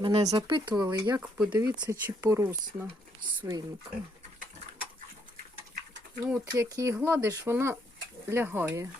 Мене запитували, як подивитися, чи порусна свинка. Ну, от як її гладиш, вона лягає.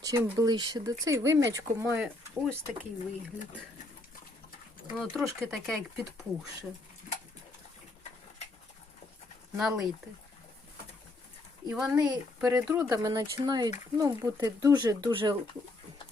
Чим ближче до цієї вим'ячко має ось такий вигляд. Воно трошки таке, як підпухше. Налите. І вони перед родами починають ну, бути дуже-дуже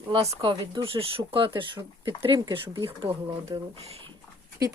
ласкаві, дуже шукати щоб, підтримки, щоб їх погладили. Під...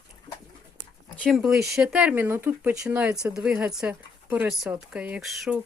Чим ближче термін, тут починається двигатися поросятка, якщо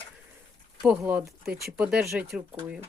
погладити чи подержать рукою.